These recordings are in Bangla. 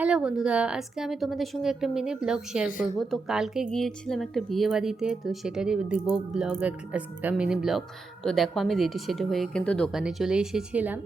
হ্যালো বন্ধুরা, আজকে আমি তোমাদের সঙ্গে একটা মিনি ব্লগ শেয়ার করব। তো কালকে গিয়েছিলাম একটা বিয়ে বাড়িতে, তো সেটারই দিব ব্লগ একটা মিনি ব্লগ তো দেখো আমি রেডি সেডি হয়ে কিন্তু দোকানে চলে এসেছিলাম।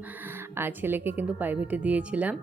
আর ছেলেকে কিন্তু প্রাইভেটে দিয়েছিলাম।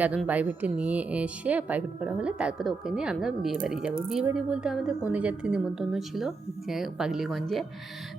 কারণ প্রাইভেটে নিয়ে এসে প্রাইভেট পড়া হলে তারপরে ওকে নিয়ে আমরা বিয়ে বাড়ি যাব। বিয়ে বাড়ি বলতে আমাদের কনে যাত্রী নিমন্ত্রণ ছিল যে পাগলিগঞ্জে।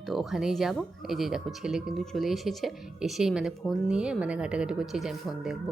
তো ওখানেই যাব। এই যে দেখো ছেলে কিন্তু চলে এসেছে। এসেই মানে ফোন নিয়ে মানে ঘাটাঘাটি করছে যে আমি ফোন দেখব।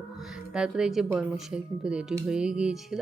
তারপরে এই যে বর্মশাই কিন্তু রেডি হয়ে গিয়েছিল।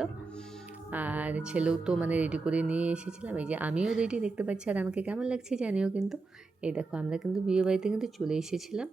আর ছেলেও তো মানে রেডি করে নিয়ে এসেছিলাম। এই যে আমিও রেডি দেখতে পাচ্ছি। আর আমাকে কেমন লাগছে জানিও কিন্তু। এই দেখো আমরা কিন্তু বিয়ে বাড়িতে কিন্তু চলে এসেছিলাম।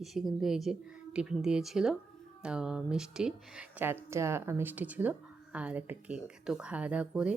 এসে কিন্তু এই যে টিফিন দিয়েছিল। মিষ্টি চারটা মিষ্টি ছিল আর একটা কেক। তো খাওয়া দাওয়া করে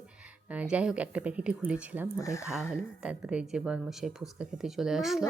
যাই হোক একটা প্যাকেটই খুলেছিলাম ওটাই খাওয়া হলো। তারপরে যে বর্মশাই ফুচকা খেতে চলে আসলো।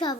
খাব।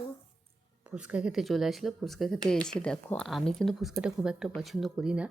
ফুচকা খেতে চলে আসলো। ফুচকা খেতে এসে দেখো আমি কিন্তু ফুচকাটা খুব একটা পছন্দ করি না।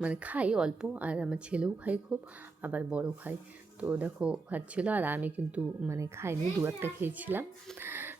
মানে খাই অল্প আর আমার ছেলেও খাই খুব আবার বড় খাই তো দেখো খাচ্ছিল আর আমি কিন্তু মানে খাইনি দু একটা খেয়েছিলাম।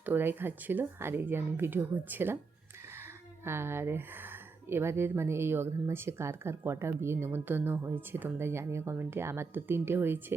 তো ওরাই খাচ্ছিল আর এই যে আমি ভিডিও করছিলাম। আর এবারের মানে এই অগ্রহণ মাসে কার কার কটা বিয়ে নেমন্তন্ন হয়েছে তোমরা জানিও কমেন্টে। আমার তো তিনটে হয়েছে,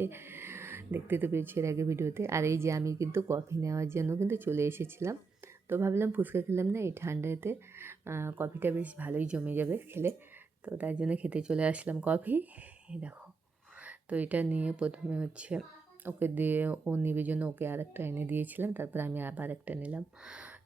দেখতে তো পেয়েছি এর আগে ভিডিওতে। আর এই যে আমি কিন্তু কফি নেওয়ার জন্য কিন্তু চলে এসেছিলাম। তো ভাবলাম ফুচকা খেলাম না এই ঠান্ডাতে। কফিটা বেশ ভালোই জমে যাবে খেলে। তো তার জন্য খেতে চলে আসলাম কফি। দেখো, তো এটা নিয়ে প্রথমে হচ্ছে ওকে দিয়ে, ও নিবে জন্য ওকে আর একটা এনে দিয়েছিলাম। তারপর আমি আবার একটা নিলাম।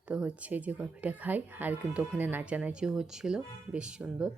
তো হচ্ছে যে কফিটা খাই, আর কিন্তু ওখানে নাচানাচিও হচ্ছিল, বেশ সুন্দর।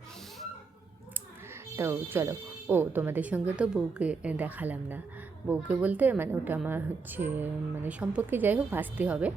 তো চলো, ও তোমাদের সঙ্গে তো বউকে দেখালাম না। বউকে বলতে মানে ওটা আমার হচ্ছে মানে সম্পর্কে যাই হোক ভাসতে হবে।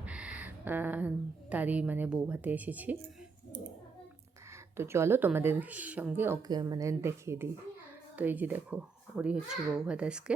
তারই মানে বউ ভাতে এসেছি। তো চলো তোমাদের সঙ্গে ওকে মানে দেখিয়ে দিই। তো এই যে দেখো, ওরই হচ্ছে বউ ভাত আজকে।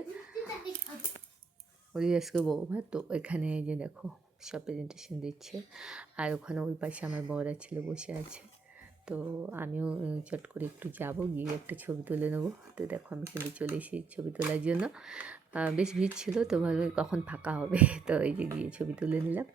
ওরই আজকে বউ ভাত, তো এখানে এই যে দেখো। সব প্রেজেন্টেশন দিচ্ছে। আর ওখানে ওই পাশে আমার বড় ছেলে বসে আছে। তো আমিও চট করে একটু যাব, গিয়ে একটা ছবি তুলে নেব। তো দেখো আমি কিন্তু চলে এসেছি ছবি তোলার জন্য। বেশ ভিড় ছিল, তো ভাবে কখন ফাঁকা হবে? তো এই যে গিয়ে ছবি তুলে নিলাম।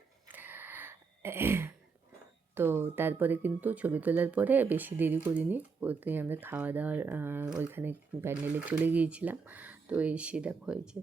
তো তারপরে কিন্তু ছবি তোলার পরে বেশি দেরি করিনি। বলতে আমরা খাওয়া দাওয়ার ওইখানে প্যান্ডেলে চলে গিয়েছিলাম। তো এসে দেখো এই যে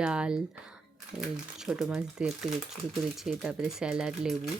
ডাল ছোটো মাছ দিয়ে একটু রেচুরি করেছে, তারপরে স্যালাড, লেবু,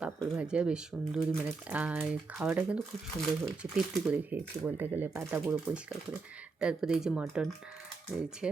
পাঁপড় ভাজা, বেশ সুন্দরই মানে আর খাওয়াটা কিন্তু খুব সুন্দর হয়েছে, তৃপ্তি করে খেয়েছি বলতে গেলে, পাতা পুরো পরিষ্কার করে। তারপরে এই যে মটন রয়েছে,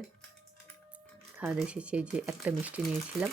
খাওয়া দাওয়া শেষে যে একটা মিষ্টি নিয়েছিলাম,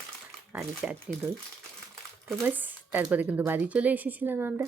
আর এই চাটনি দই। তো ব্যাস, তারপরে কিন্তু বাড়ি চলে এসেছিলাম আমরা।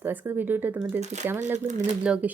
তো আজকের ভিডিওটা তোমাদেরকে কেমন লাগল? মিনি ব্লগের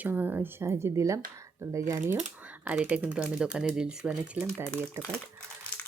সাহায্যে দিলাম, তোমরা জানিও। আর এটা কিন্তু আমি দোকানে রিলস বানিয়েছিলাম, তারই একটা পার্ট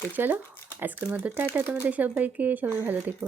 তো চলো আজকের মতো টাটা তোমাদের সবাইকে সবাই ভালো থেকো।